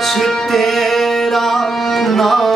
落ちてらんない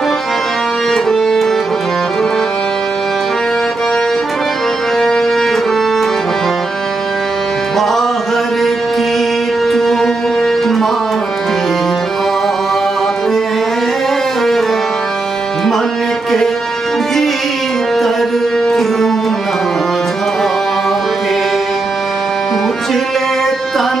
उजले तन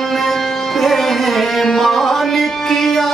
मालिकिया